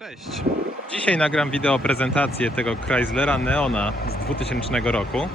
Cześć! Dzisiaj nagram wideo prezentację tego Chryslera Neona z 2000 roku.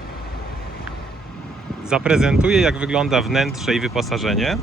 Zaprezentuję jak wygląda wnętrze i wyposażenie.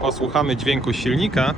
Posłuchamy dźwięku silnika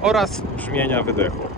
oraz brzmienia wydechu.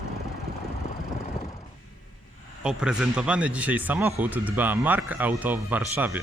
O prezentowany dzisiaj samochód dba Mark Auto w Warszawie.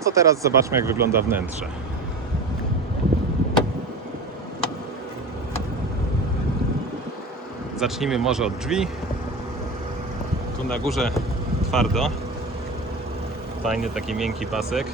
No to teraz zobaczmy jak wygląda wnętrze. Zacznijmy może od drzwi. Tu na górze twardo. Fajny taki miękki pasek.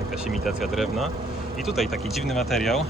Jakaś imitacja drewna. I tutaj taki dziwny materiał.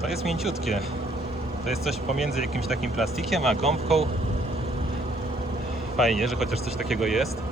To jest mięciutkie. To jest coś pomiędzy jakimś takim plastikiem a gąbką. Fajnie, że chociaż coś takiego jest.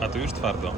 A tu już twardo.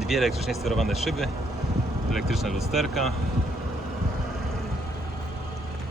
Dwie elektrycznie sterowane szyby, elektryczne lusterka.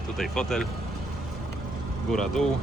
Tutaj fotel, góra-dół,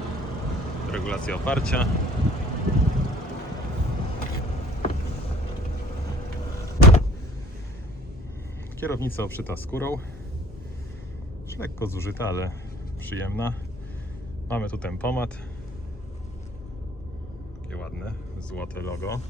regulacja oparcia. Kierownica obszyta skórą. Już lekko zużyta, ale przyjemna. Mamy tu tempomat. Takie ładne, złote logo.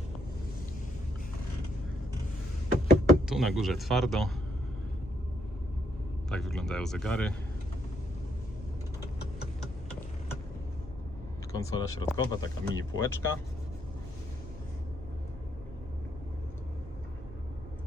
Tu na górze twardo. Tak wyglądają zegary. Konsola środkowa, taka mini półeczka.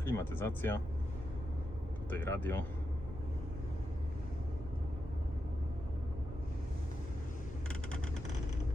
Klimatyzacja. Tutaj radio.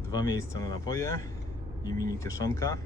Dwa miejsca na napoje i mini kieszonka.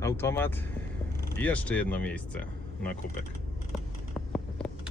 Automat i jeszcze jedno miejsce na kubek.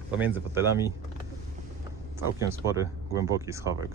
Pomiędzy fotelami całkiem spory, głęboki schowek.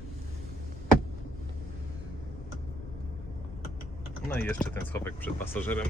No i jeszcze ten schowek przed pasażerem.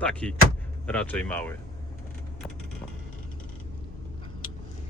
Taki raczej mały.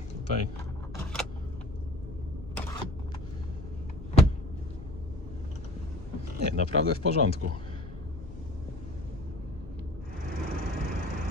Tutaj Nie, naprawdę w porządku.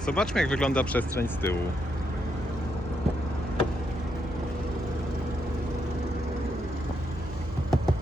Zobaczmy, jak wygląda przestrzeń z tyłu.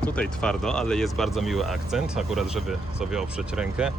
Tutaj twardo, ale jest bardzo miły akcent, akurat żeby sobie oprzeć rękę.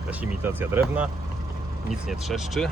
Jakaś imitacja drewna, nic nie trzeszczy.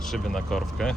Szyby na korwkę.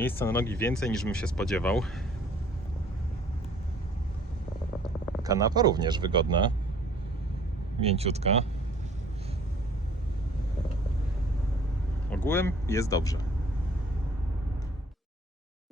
Miejsca na nogi więcej niż bym się spodziewał. Kanapa również wygodna. Mięciutka. Ogółem jest dobrze.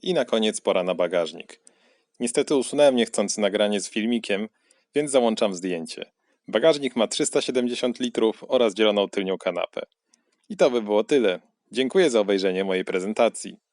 I na koniec pora na bagażnik. Niestety usunąłem niechcący nagranie z filmikiem, więc załączam zdjęcie. Bagażnik ma 370 litrów oraz dzieloną tylnią kanapę. I to by było tyle. Dziękuję za obejrzenie mojej prezentacji.